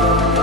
Oh,